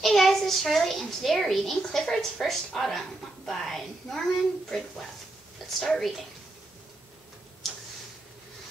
Hey guys, it's Charlie, and today we're reading Clifford's First Autumn by Norman Bridwell. Let's start reading.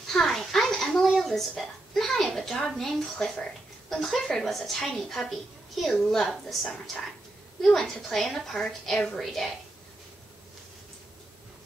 Hi, I'm Emily Elizabeth, and I have a dog named Clifford. When Clifford was a tiny puppy, he loved the summertime. We went to play in the park every day.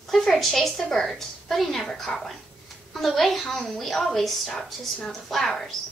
Clifford chased the birds, but he never caught one. On the way home, we always stopped to smell the flowers.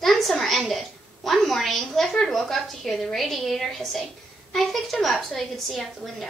Then summer ended. One morning, Clifford woke up to hear the radiator hissing. I picked him up so he could see out the window.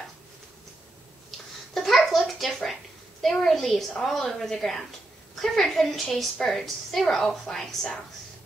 The park looked different. There were leaves all over the ground. Clifford couldn't chase birds. They were all flying south.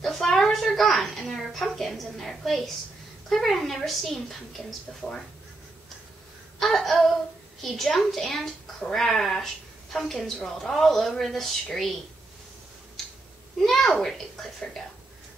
The flowers were gone, and there were pumpkins in their place. Clifford had never seen pumpkins before. Uh-oh! He jumped and crash. Pumpkins rolled all over the street. Now where did Clifford go?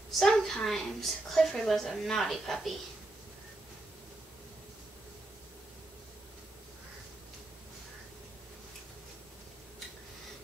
Sometimes Clifford was a naughty puppy.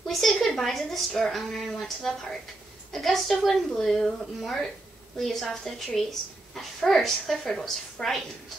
We said goodbye to the store owner and went to the park. A gust of wind blew more leaves off the trees. At first, Clifford was frightened.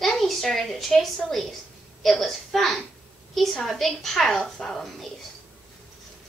Then he started to chase the leaves. It was fun. He saw a big pile of fallen leaves.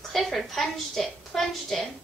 Clifford plunged it, plunged in.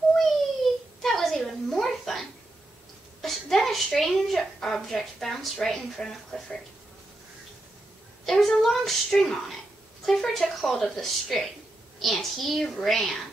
Whee! That was even more fun. Then a strange object bounced right in front of Clifford. There was a long string on it. Clifford took hold of the string, and he ran.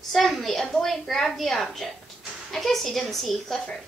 Suddenly, a boy grabbed the object. I guess he didn't see Clifford.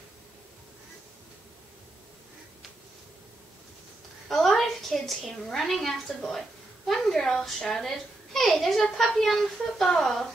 A lot of kids came running after the boy. One girl shouted, Hey, there's a puppy on the football.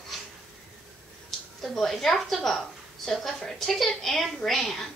The boy dropped the ball, so Clifford took it and ran.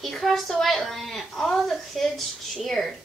He crossed the white line and all the kids cheered.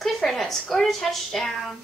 Clifford had scored a touchdown.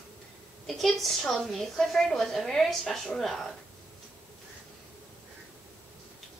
The kids told me Clifford was a very special dog.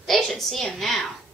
They should see him now.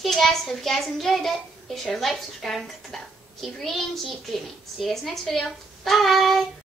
Hey guys, hope you guys enjoyed it. Be sure to like, subscribe, and click the bell. Keep reading, keep dreaming. See you guys next video. Bye!